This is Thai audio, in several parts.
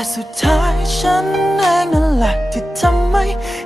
แต่สุดท้ายฉันเองนั่นแหละที่ทำไม่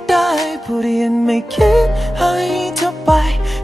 ได้ผู้เรียนไม่คิดให้เธอไป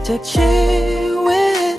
จากชีวิต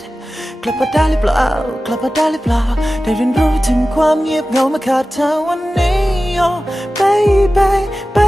กลับมาได้หรือเปล่า กลับมาได้หรือเปล่า ได้เรียนรู้ถึงความเงียบเหงามาขาดเธอวันนี้ oh baby baby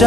ใจ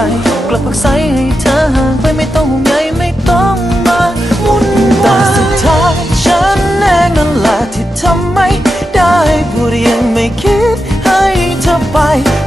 กลับพักใสให้เธอห่างไปไม่ต้องห่วงใยไม่ต้องมาวุ่นวายแต่สุดท้ายฉันเองนั่นแหละที่ทำไม่ได้พูดยังไม่คิดให้เธอไป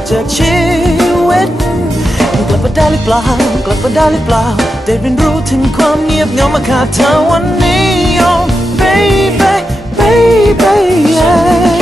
จากชีวิตกลับมาได้หรือเปล่า กลับมาได้หรือเปล่าได้เรียนรู้ถึงความเงียบเหงามาขาดเธอวันนี้ oh baby baby yeah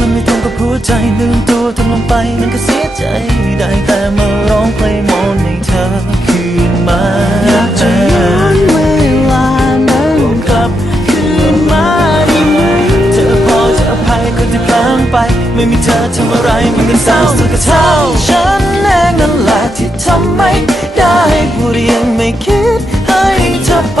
ไม่มีเธอทำอะไรมันก็เศร้าสุดเท่าฉันเองนั่นแหละที่ทำไม่ได้ผู้เรียังไม่คิดให้เธอไป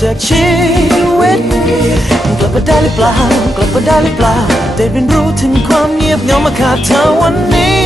จากชีวิตกลับมาได้หรือเปล่ากลับมาได้หรือเปล่าได้เรียนรู้ถึงความเงียบเหงามาขาดเธอวันนี้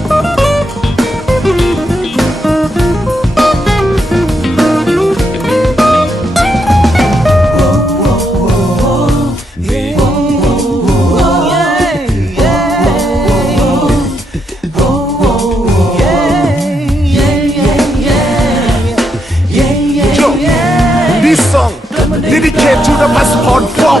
This song dedicated to the passport from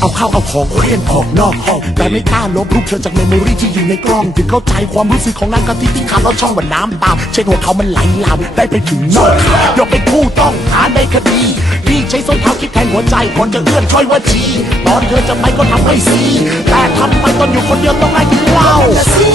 เอาเข้าเอาของเคลื่อนออกนอกห้องแต่ไม่กล้าลบรูปเธอจากเมมโมรีที่อยู่ในกล้องถึงเข้าใจความรู้สึกของนางกะทิที่ขาดแล้วช่องว่าน้ำตาเช็ดหัวเขามันไหลลามได้ไปถึงนอกยกเป็นผู้ต้องหาในคดีพี่ใช้ส้นเท้าคิดแทนหัวใจคนจะเอื้อนช่อยว่าจีตอนเธอจะไปก็ทำให้สีแต่ทำไมตอนอยู่คนเดียวต้องไล่กินเหล้า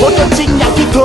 คนจะจริงอย่างที่เธ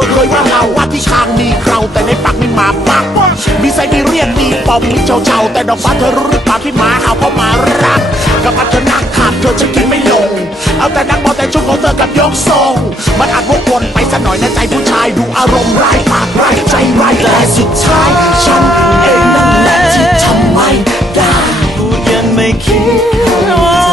อมมีเจ้าเจ้าแต่ดอกฟ้าเธอรู้หรือเปล่าที่หมาหาเพราะมารักกับพัดเธอนั่งขาดเธอจะกินไม่ลง เอาแต่นักบอลแต่ชุดของเธอกับยกทรงมันอาจวกวนไปสักหน่อยในใจผู้ชายดูอารมณ์ร้ายปากร้ายใจร้ายแต่สุดท้ายฉันเองนั่นแหละที่ทำไม่ได้พูดยังไม่คิด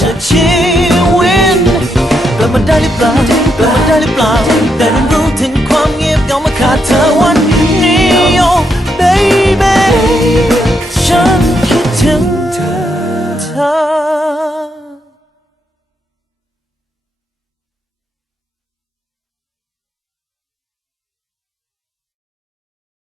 จะชีวิตกลับมาได้หรือเปล่ากลับมาได้หรือเปล่าได้เรียนรู้ถึงความเงียบเงามาขาดเธอวันนี้